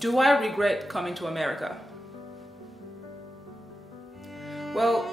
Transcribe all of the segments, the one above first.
Do I regret coming to America? Well,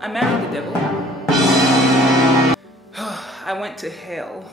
I married the devil. I went to hell.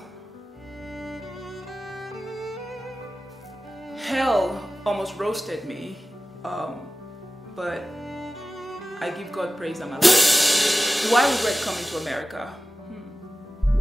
Hell almost roasted me, um, but I give God praise I'm alive. Do I regret coming to America?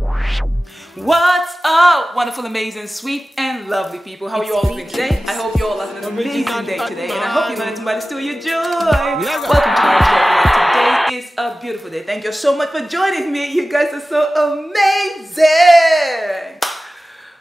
What's up, wonderful, amazing, sweet, and lovely people? How are you all doing today? I hope you all having an amazing day today, and I hope you're learning somebody still your joy. Welcome to my show. Today is a beautiful day. Thank you so much for joining me. You guys are so amazing.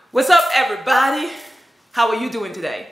What's up, everybody? How are you doing today?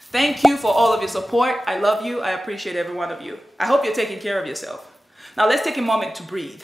Thank you for all of your support. I love you. I appreciate every one of you. I hope you're taking care of yourself. Now let's take a moment to breathe.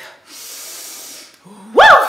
Woo!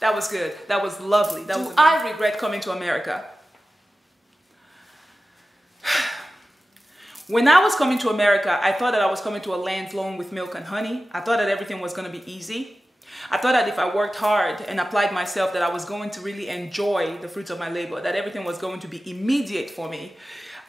That was good. That was lovely. That was, I regret coming to America. When I was coming to America, I thought that I was coming to a land flowing with milk and honey. I thought that everything was going to be easy. I thought that if I worked hard and applied myself, that I was going to really enjoy the fruits of my labor, that everything was going to be immediate for me.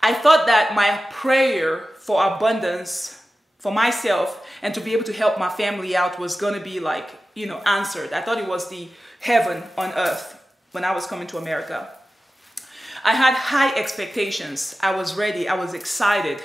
I thought that my prayer for abundance for myself and to be able to help my family out was going to be like, you know, answered. I thought it was the heaven on earth when I was coming to America. I had high expectations. I was ready. I was excited.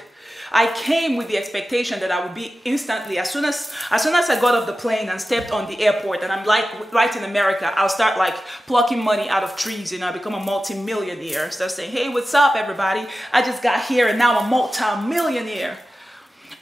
I came with the expectation that I would be instantly, as soon as, as soon as I got off the plane and stepped on the airport, and I'm like right in America, I'll start like plucking money out of trees, you know, I become a multi-millionaire. Start saying, hey, what's up, everybody? I just got here and now I'm a multi-millionaire.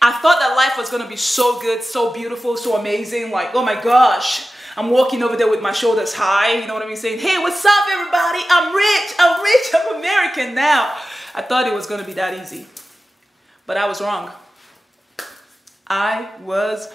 I thought that life was gonna be so good, so beautiful, so amazing. Like, oh my gosh, I'm walking over there with my shoulders high, you know what I mean? Saying, hey, what's up, everybody? I'm rich, I'm rich, I'm American now. I thought it was gonna be that easy, but I was wrong. I was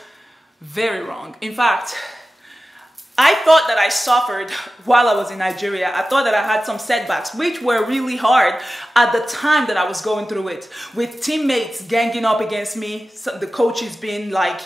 very wrong. In fact, I thought that I suffered while I was in Nigeria. I thought that I had some setbacks, which were really hard at the time that I was going through it. With teammates ganging up against me, the coaches being like,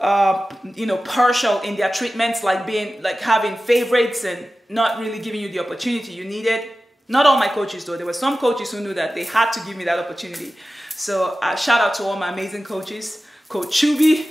uh, you know, partial in their treatments, like being like having favorites and not really giving you the opportunity you needed. Not all my coaches though. There were some coaches who knew that they had to give me that opportunity. So uh, shout out to all my amazing coaches, Coach Chubi,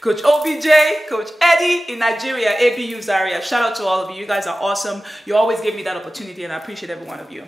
Coach OBJ, Coach Eddie in Nigeria, ABU Zaria. Shout out to all of you. You guys are awesome. You always gave me that opportunity and I appreciate every one of you.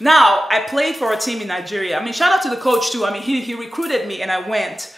Now, I played for a team in Nigeria. I mean, shout out to the coach too. I mean, he, he recruited me and I went,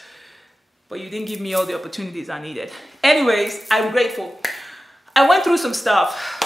but you didn't give me all the opportunities I needed. Anyways, I'm grateful. I went through some stuff,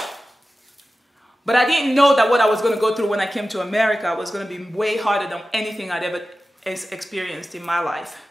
but I didn't know that what I was going to go through when I came to America was going to be way harder than anything I'd ever experienced in my life.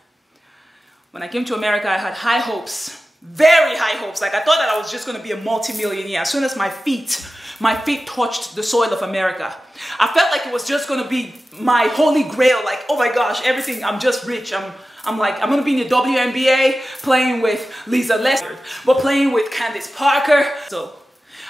When I came to America, I had high hopes, very high hopes. Like I thought that I was just gonna be a multimillionaire as soon as my feet, my feet touched the soil of America. I felt like it was just gonna be my holy grail. Like, oh my gosh, everything, I'm just rich. I'm, I'm like, I'm gonna be in the WNBA playing with Lisa Leslie, but playing with Candace Parker. So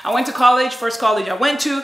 I went to college, first college I went to.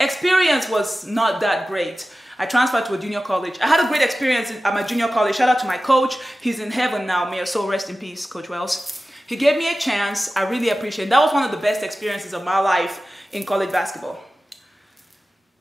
Experience was not that great. I transferred to a junior college. I had a great experience at my junior college. Shout out to my coach. He's in heaven now. May your soul rest in peace, Coach Wells. He gave me a chance. I really appreciate it. That was one of the best experiences of my life in college basketball.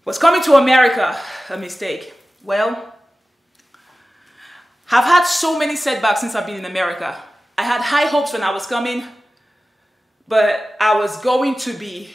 Was coming to America a mistake? Well, I've had so many setbacks since I've been in America. I had high hopes when I was coming, but I was going to be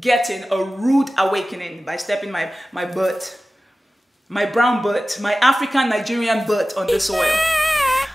getting a rude awakening by stepping my, my butt my brown butt, my African Nigerian butt on the soil.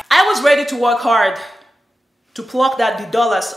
I was ready to work hard to pluck that the dollars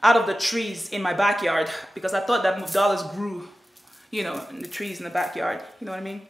out of the trees in my backyard because I thought that dollars grew, you know, in the trees in the backyard. You know what I mean?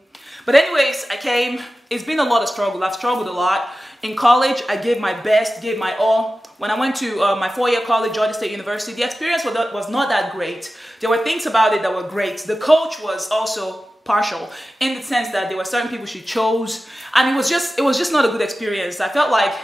But anyways, I came. It's been a lot of struggle. I've struggled a lot. In college, I gave my best, gave my all. When I went to uh, my four-year college, Georgia State University, the experience was not, that great. There were things about it that were great. The coach was also partial in the sense that there were certain people she chose and it was just it was just not a good experience i felt like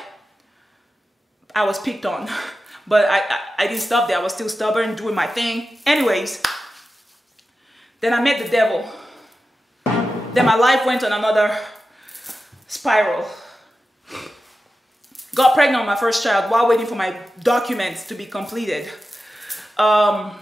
i was picked on but I, I, I didn't stop there i was still stubborn doing my thing anyways then i met the devil then my life went on another spiral got pregnant with my first child while waiting for my documents to be completed um,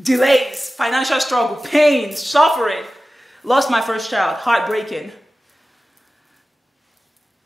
delays, financial struggle, pain, suffering. Lost my first child, heartbreaking.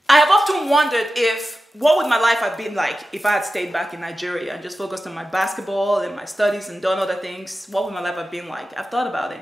I have often wondered if what would my life have been like if I had stayed back in Nigeria and just focused on my basketball and my studies and done other things? What would my life have been like? I've thought about it.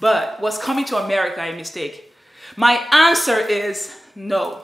But was coming to America a mistake? My answer is no.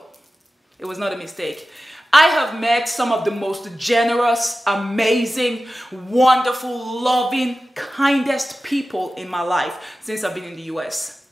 It was not a mistake. I have met some of the most generous, amazing, wonderful, loving, kindest people in my life since I've been in the US.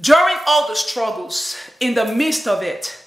During all the struggles, in the midst of it,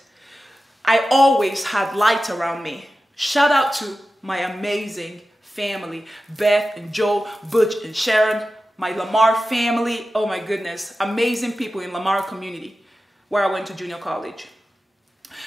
I always had light around me. Shout out to my amazing family, Beth and Joe, Butch and Sharon, my Lamar family. Oh my goodness, amazing people in Lamar community where I went to junior college.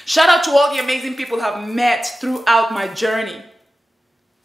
Shout out to all the amazing people I've met throughout my journey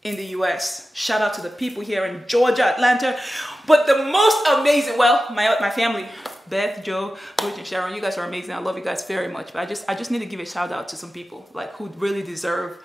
in the US. Shout out to the people here in Georgia, Atlanta. But the most amazing, well, my, my family, Beth, Joe, Butch, and Sharon, you guys are amazing. I love you guys very much. But I just I just need to give a shout out to some people like who really deserve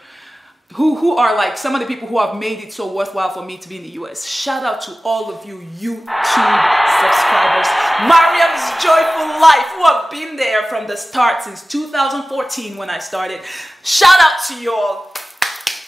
who who are like some of the people who have made it so worthwhile for me to be in the US. Shout out to all of you YouTube subscribers. Maryam's Joyful Life, who have been there from the start since 2014 when I started. Shout out to you all.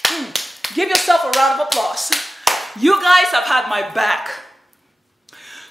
Mm. Give yourself a round of applause. You guys have had my back.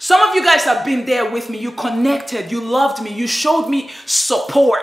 Some of you guys have been there with me. You connected, you loved me, you showed me support.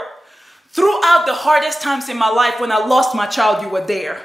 Throughout the hardest times in my life when I lost my child, you were there.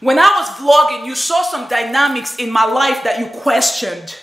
When I was vlogging, you saw some dynamics in my life that you questioned.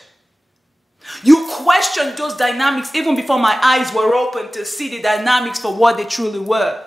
You questioned those dynamics even before my eyes were open to see the dynamics for what they truly were.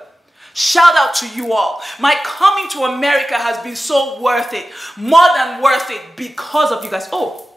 Shout out to you all. My coming to America has been so worth it, more than worth it because of you guys. Oh,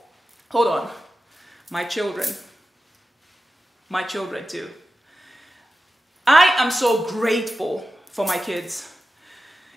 hold on. My children. My children too. I am so grateful for my kids.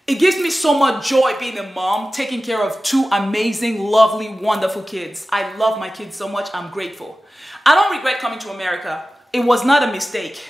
It gives me so much joy being a mom, taking care of two amazing, lovely, wonderful kids. I love my kids so much. I'm grateful. I don't regret coming to America. It was not a mistake.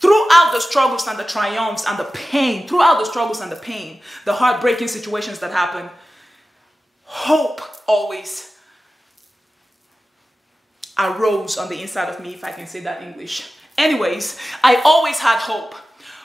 Throughout the struggles and the triumphs and the pain, throughout the struggles and the pain, the heartbreaking situations that happen, hope always arose on the inside of me, if I can say that English. Anyways, I always had hope.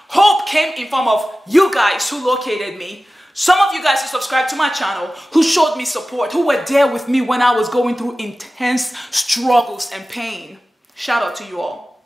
Hope came in form of you guys who located me. Some of you guys who subscribed to my channel, who showed me support, who were there with me when I was going through intense struggles and pain. Shout out to you all.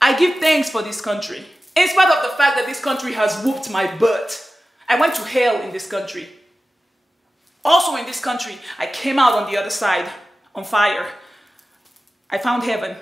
I give thanks for this country. In spite of the fact that this country has whooped my butt, I went to hell in this country. Also in this country, I came out on the other side on fire. I found heaven.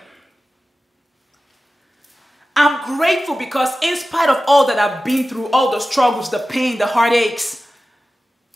I'm grateful because in spite of all that I've been through, all the struggles, the pain, the heartaches,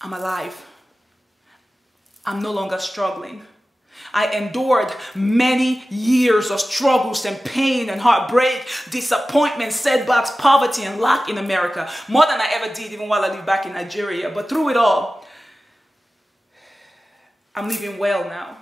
I'm alive. I'm no longer struggling. I endured many years of struggles and pain and heartbreak, disappointment, setbacks, poverty, and lack in America, more than I ever did even while I lived back in Nigeria. But through it all, I'm living well now.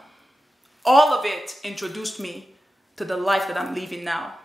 All of it introduced me to the life that I'm living now.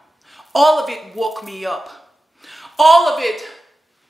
All of it woke me up. All of it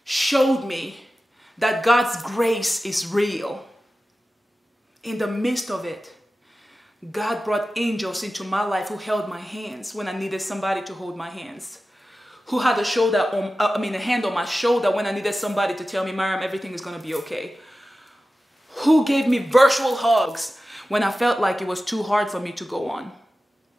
showed me that God's grace is real. In the midst of it, God brought angels into my life who held my hands when I needed somebody to hold my hands. Who had a shoulder on, uh, I mean, a hand on my shoulder when I needed somebody to tell me, Maryam, everything is going to be okay. Who gave me virtual hugs when I felt like it was too hard for me to go on.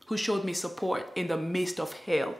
Who showed me support in the midst of hell.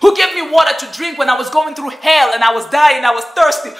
Who gave me water to drink when I was going through hell and I was dying, I was thirsty.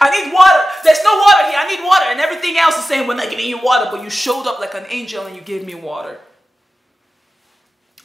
I need water. There's no water here. I need water. And everything else is saying, we're not giving you water, but you showed up like an angel and you gave me water.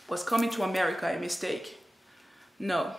Was coming to America a mistake? No.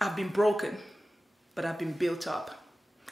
I've been broken, but I've been built up.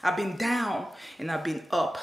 I've been down and I've been up.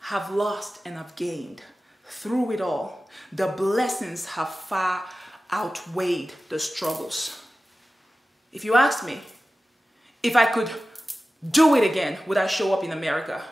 Have lost and I've gained through it all, the blessings have far outweighed the struggles. If you ask me, if I could do it again, would I show up in America?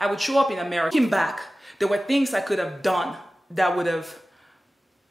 I would show up in America. Looking back, there were things I could have done that would have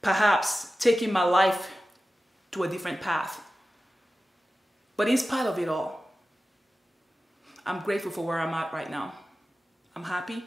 perhaps taken my life to a different path. But in spite of it all, I'm grateful for where I'm at right now. I'm happy.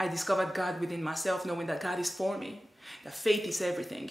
I discovered God within myself, knowing that God is for me, that faith is everything.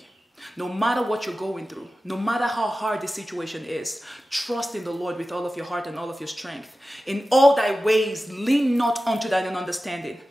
No matter what you're going through, no matter how hard the situation is, trust in the Lord with all of your heart and all of your strength. In all thy ways, lean not unto thine own understanding.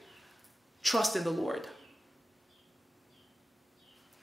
Trust in the Lord.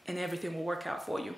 And everything will work out for you.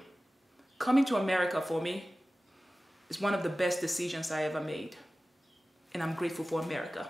Coming to America for me is one of the best decisions I ever made. And I'm grateful for America.